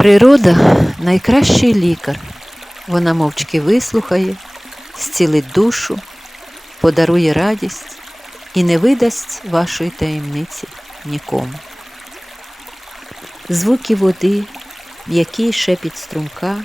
Природа найкращий лікар. Вона мовчки вислухає, зцілить душу, подарує радість і не видасть вашої таємниці нікому. Звуки води, м'який шепіт струмка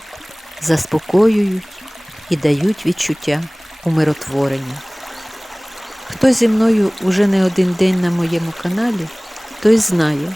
заспокоюють і дають відчуття умиротворення. Хто зі мною уже не один день на моєму каналі, той знає,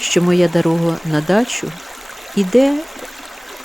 що моя дорога на дачу іде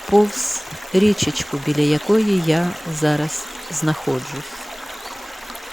повз річечку, біля якої я зараз знаходжусь.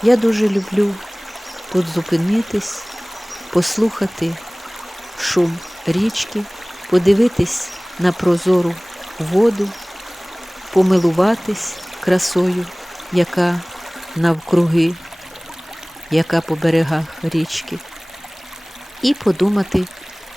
Я дуже люблю тут зупинитись, послухати шум річки, подивитись на прозору воду, помилуватись красою, яка навкруги, яка по берегах річки, і подумати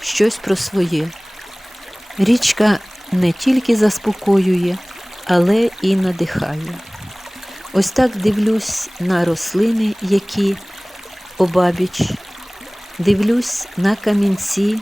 щось про своє. Річка не тільки заспокоює, але і надихає. Ось так дивлюсь на рослини, які обабіч, дивлюсь на камінці,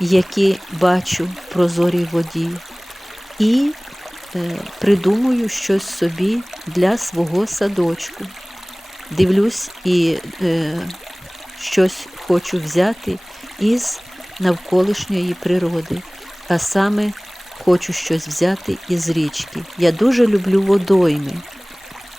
які бачу в прозорій воді, і е, придумую щось собі для свого садочку. Дивлюсь і е, щось хочу взяти із навколишньої природи, а саме хочу щось взяти із річки. Я дуже люблю водойми.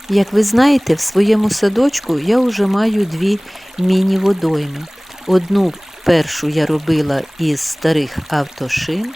Як ви знаєте, в своєму садочку я вже маю дві міні-водойми. Одну першу я робила із старих автошин,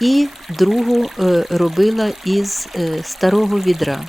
і другу е, робила із е, старого відра.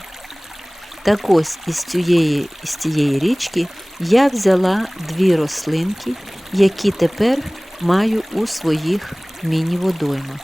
Так ось із цієї, із цієї річки я взяла дві рослинки, які тепер маю у своїх міні-водоймах.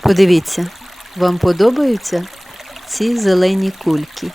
Подивіться, вам подобаються ці зелені кульки.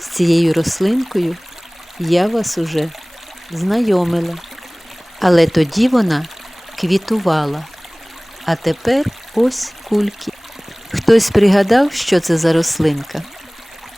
З цією рослинкою я вас уже знайомила, але тоді вона квітувала. А тепер ось кульки. Хтось пригадав, що це за рослинка?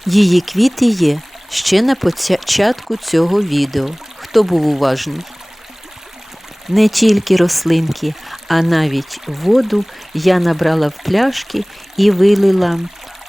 Її квіти є ще на початку цього відео. Хто був уважний? Не тільки рослинки, а навіть воду я набрала в пляшки і вилила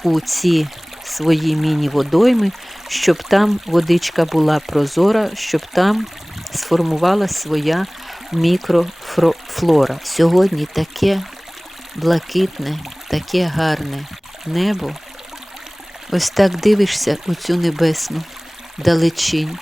у ці свої міні-водойми, щоб там водичка була прозора, щоб там сформувалася своя мікрофлора. Сьогодні таке блакитне, таке гарне небо. Ось так дивишся у цю небесну далечінь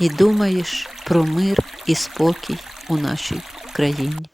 і думаєш про мир і спокій у нашій країні.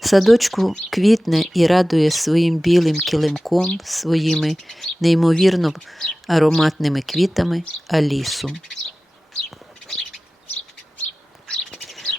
Садочку квітне і радує своїм білим килимком, своїми неймовірно ароматними квітами Алісу.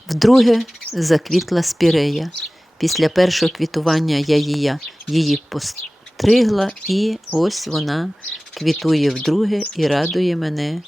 Вдруге заквітла спірея. Після першого квітування я її, її постригла, і ось вона квітує вдруге і радує мене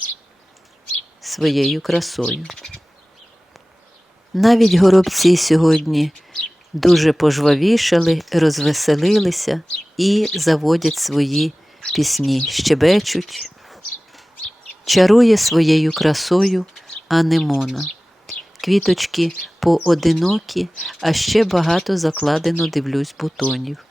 своєю красою. Навіть горобці сьогодні дуже пожвавішали, розвеселилися і заводять свої пісні, щебечуть, чарує своєю красою анемона. Квіточки поодинокі, а ще багато закладено, дивлюсь, бутонів.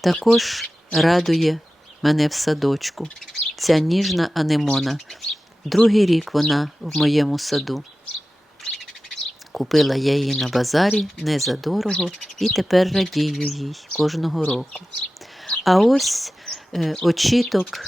Також радує мене в садочку ця ніжна анемона. Другий рік вона в моєму саду. Купила я її на базарі не за дорого і тепер радію їй кожного року. А ось е, очіток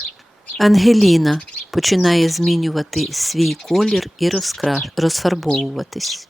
Ангеліна починає змінювати свій колір і розкра... розфарбовуватись.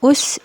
Ось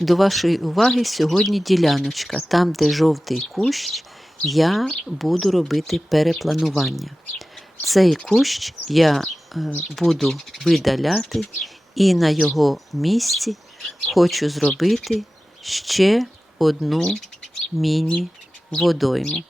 до вашої уваги сьогодні діляночка. Там, де жовтий кущ, я буду робити перепланування. Цей кущ я буду видаляти, і на його місці хочу зробити ще одну міні-водойму.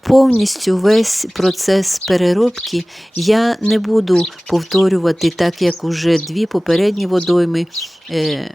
Повністю весь процес переробки я не буду повторювати, так як уже дві попередні водойми е,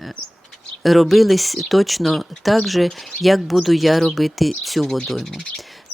робились точно так же, як буду я робити цю водойму.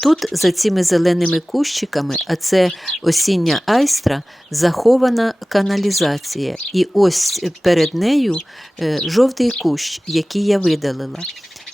Тут за цими зеленими кущиками, а це осіння айстра, захована каналізація. І ось перед нею е, жовтий кущ, який я видалила.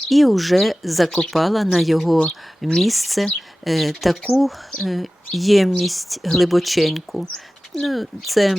І вже закопала на його місце е, таку е, ємність глибоченьку. Ну, це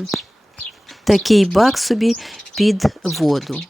такий бак собі під воду.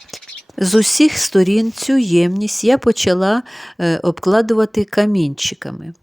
З усіх сторін цю ємність я почала е, обкладувати камінчиками.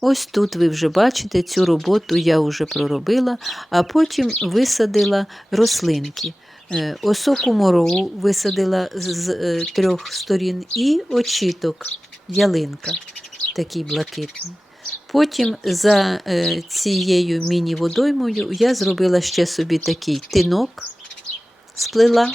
Ось тут ви вже бачите, цю роботу я вже проробила, а потім висадила рослинки. Е, Осоку морову висадила з, е, трьох сторін і очіток, ялинка, такий блакитний. Потім за цією міні-водоймою я зробила ще собі такий тинок, сплела.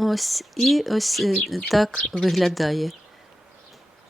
Ось, і ось е, так виглядає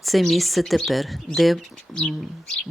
це місце тепер, де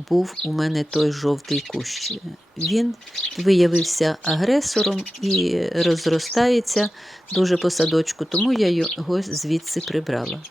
був у мене той жовтий кущ. Він виявився агресором і розростається дуже по садочку, тому я його звідси прибрала.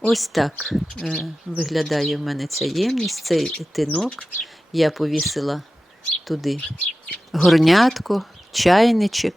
Ось так е, виглядає в мене ця ємність, цей тинок. Я повісила туди горнятко, чайничок.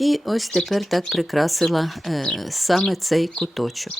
І ось тепер так прикрасила е, саме цей куточок.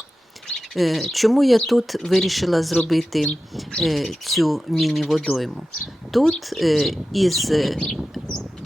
Е, Чому я тут вирішила зробити е, цю міні-водойму? Тут із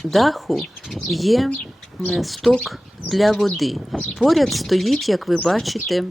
даху є сток для води. Поряд стоїть, як ви бачите,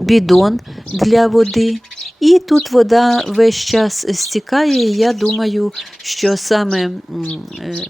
бідон для води. І тут вода весь час стікає. і Я думаю, що саме е,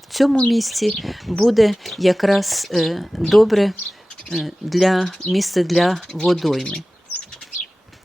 в цьому місці буде якраз е, добре е, для місце для водойми.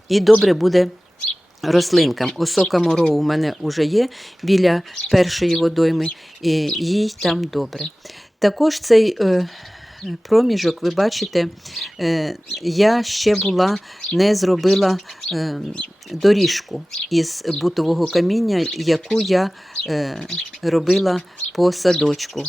І добре буде рослинкам. Осока моро у мене вже є біля першої водойми, і їй там добре. Також цей проміжок, ви бачите, е, я ще була не зробила е, доріжку із бутового каміння, яку я е, робила по садочку.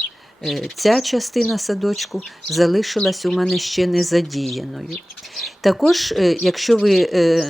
Е, Ця частина садочку залишилась у мене ще не задіяною. Також, е, якщо ви е,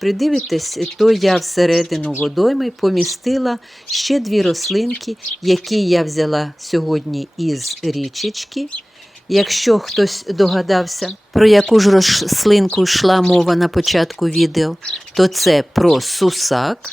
придивитесь, то я всередину водойми помістила ще дві рослинки, які я взяла сьогодні із річечки. Якщо хтось догадався, про яку ж рослинку йшла мова на початку відео, то це про сусак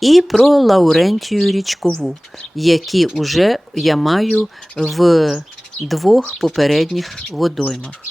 і про Лаурентію річкову, які вже я маю в двох попередніх водоймах.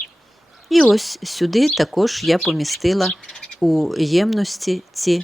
І ось сюди також я помістила у ємності ці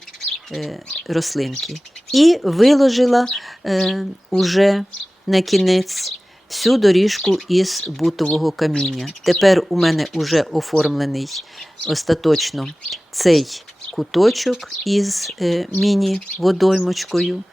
е, рослинки. І виложила е, уже на кінець всю доріжку із бутового каміння. Тепер у мене вже оформлений остаточно цей куточок із е, міні-водоймочкою,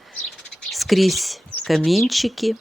скрізь камінчики.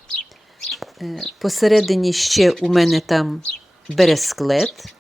Е, посередині ще у мене там бересклет.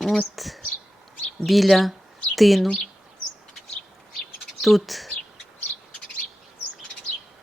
От біля тину. Тут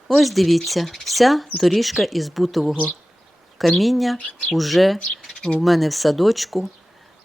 ось дивіться, вся доріжка із бутового каміння уже у мене в садочку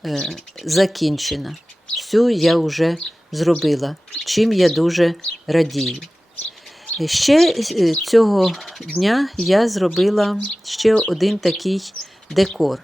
е, закінчена. Всю я вже зробила, чим я дуже радію. Ще е, цього дня я зробила ще один такий декор.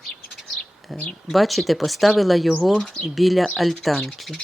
Е, Бачите, поставила його біля альтанки.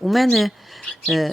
У мене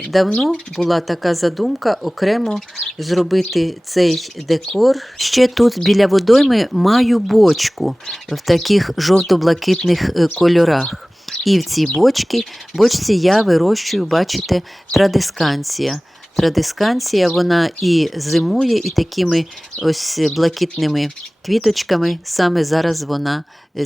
давно була така задумка окремо зробити цей декор. Ще тут біля водойми маю бочку в таких жовто-блакитних е, кольорах. І в цій бочці, бочці я вирощую, бачите, традисканція. Традисканція, вона і зимує, і такими ось блакитними квіточками саме зараз вона е,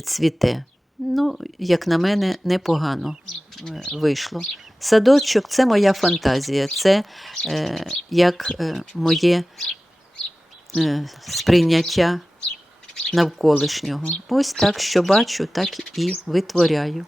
цвіте. Ну, як на мене, непогано е, вийшло. Садочок це моя фантазія, це е, як е, моє е, сприйняття навколишнього. Ось так, що бачу, так і витворяю.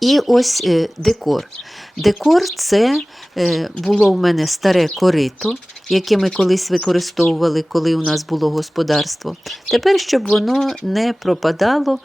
І ось е, декор. Декор це е, було в мене старе корито, яке ми колись використовували, коли у нас було господарство. Тепер, щоб воно не пропадало,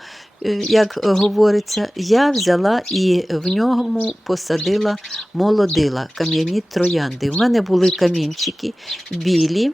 як говориться, я взяла і в ньому посадила молодила, кам'яні троянди. У мене були камінчики білі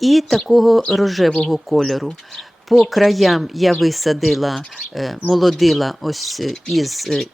і такого рожевого кольору. По краям я висадила, е, молодила ось е, із, е,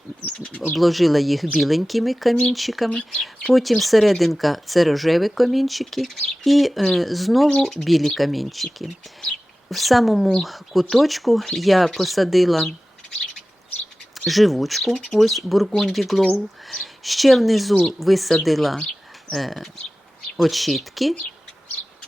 обложила їх біленькими камінчиками, потім серединка це рожеві камінчики і е, знову білі камінчики. В самому куточку я посадила живучку, ось Бургунді Глоу. Ще внизу висадила е, очітки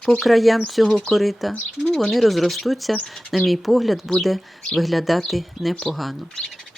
по краям цього корита. Ну, вони розростуться, на мій погляд, буде виглядати непогано.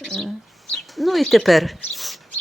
Е, ну і тепер,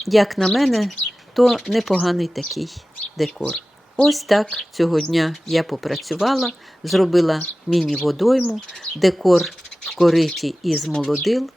як на мене, то непоганий такий декор. Ось так цього дня я попрацювала, зробила міні-водойму, декор в кориті із молодил.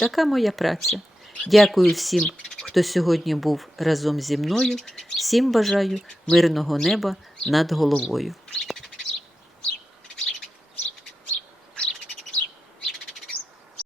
Така моя праця. Дякую всім, хто сьогодні був разом зі мною. Всім бажаю мирного неба над головою.